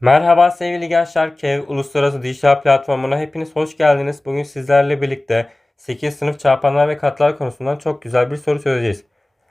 Merhaba sevgili gençler. Kev Uluslararası Dijital Platformu'na hepiniz hoş geldiniz. Bugün sizlerle birlikte 8 sınıf çarpanlar ve katlar konusundan çok güzel bir soru çözeceğiz.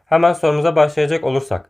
Hemen sorumuza başlayacak olursak.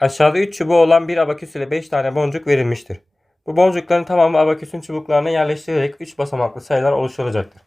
Aşağıda 3 çubuğu olan bir abaküs ile 5 tane boncuk verilmiştir. Bu boncukların tamamı abaküsün çubuklarına yerleştirilerek 3 basamaklı sayılar oluşturacaktır.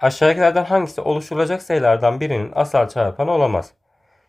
Aşağıdakilerden hangisi oluşturulacak sayılardan birinin asal çarpanı olamaz?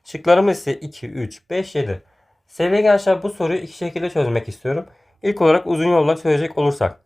Şıklarımız ise 2, 3, 5, 7. Sevgili gençler bu soruyu iki şekilde çözmek istiyorum. İlk olarak uzun yolla çözecek olursak.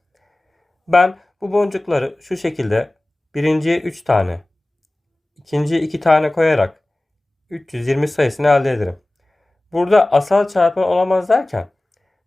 Ben bu boncukları şu şekilde birinciye 3 tane, ikinciye 2 tane koyarak 320 sayısını elde ederim. Burada asal çarpan olamaz derken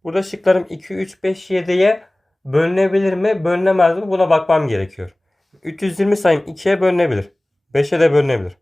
burada şıklarım 2, 3, 5, 7'ye bölünebilir mi, bölünemez mi buna bakmam gerekiyor. 320 sayım 2'ye bölünebilir. 5'e de bölünebilir.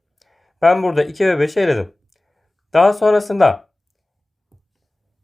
Ben burada 2 ve 5'i eledim. Daha sonrasında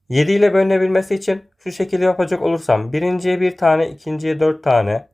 7 ile bölünebilmesi için şu şekilde yapacak olursam birinciye bir tane, ikinciye 4 tane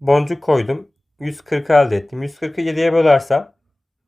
boncuk koydum. 140 elde ettim. 140'ı 7'ye bölersem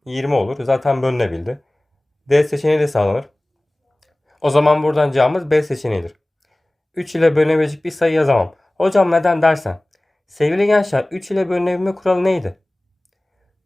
20 olur. Zaten bölünebildi. D seçeneği de sağlanır. O zaman buradan cevabımız B seçeneğidir. 3 ile bölünebilecek bir sayı yazamam. Hocam neden dersen. Sevgili gençler 3 ile bölünebilme kuralı neydi?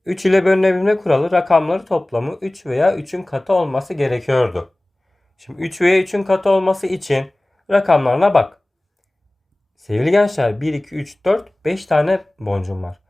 3 ile bölünebilme kuralı rakamları toplamı 3 veya 3'ün katı olması gerekiyordu. Şimdi 3 veya 3'ün katı olması için rakamlarına bak. Sevgili gençler 1, 2, 3, 4, 5 tane boncuğum var.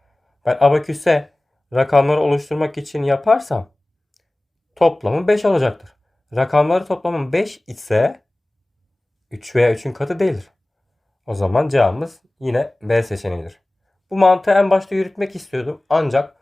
Ben abaküse rakamları oluşturmak için yaparsam toplamı 5 olacaktır. Rakamları toplamın 5 ise 3 veya 3'ün katı değildir. O zaman cevabımız yine B seçeneğidir. Bu mantığı en başta yürütmek istiyordum ancak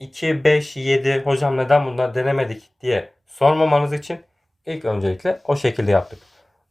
2, 5, 7 hocam neden bunları denemedik diye sormamanız için ilk öncelikle o şekilde yaptık.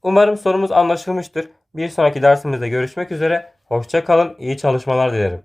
Umarım sorumuz anlaşılmıştır. Bir sonraki dersimizde görüşmek üzere. Hoşça kalın, iyi çalışmalar dilerim.